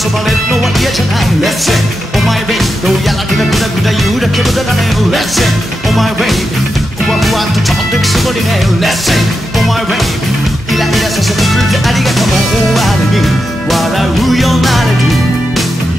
誰だって遊ばれるのは嫌じゃない Let's say お前ベイどうやらグダグダグダ言うだけ無駄だね Let's say お前ベイふわふわっと飛んでくつもりね Let's say お前ベイイライラさせてくれてありがとう終わりに笑うようなれる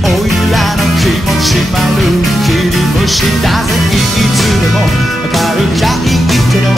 おいらの気持ちまる切り虫だぜいつでも明るかいての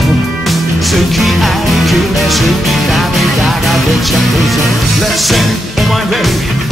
付き合いきれずに涙が出ちゃうぜ Let's sing お前 baby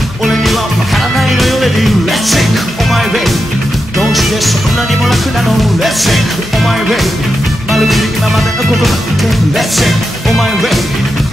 うしてそんなにも楽なの Let's sing お前 baby まるで今までのことだって Let's sing お前 baby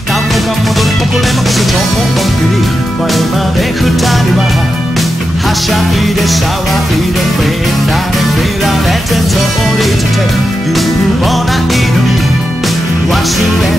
何もかもどれもこれも嘘の思い出真夜まで二人ははしゃいで騒いでみんなに見られて通り立て言うもないのに。忘れ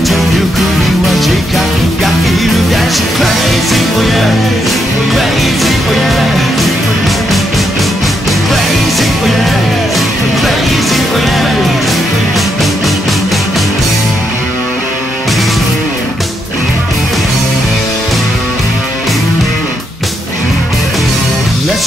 てゆくには時間がいる。です Crazy oh yeah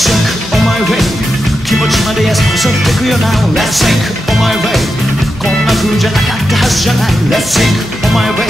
think on my way. 気持ちまで優しってくよな。Let's sink on my way. こんな風じゃなかったはずじゃない。Let's sink on my way.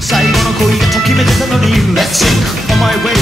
最後の恋がときめけたのに。Let's sink on my way.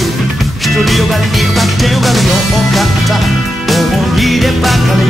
独りよがりに歌ってよがるよ。かった思い出ばかり。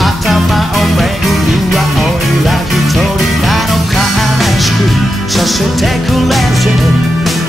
頭をめぐるはおいら一人なのか。悲しくさせてくれぜ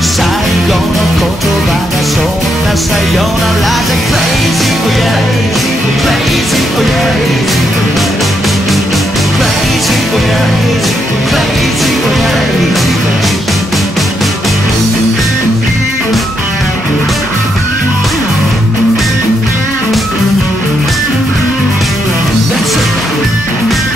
最後の言葉がそん sayonara like a crazy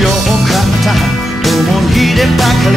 よかった思い出ばかり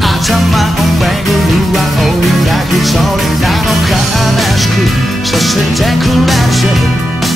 頭をめぐるはおいら一人なのか悲しくさせてくれぜ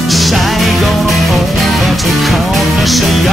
最後の音楽こんなさよ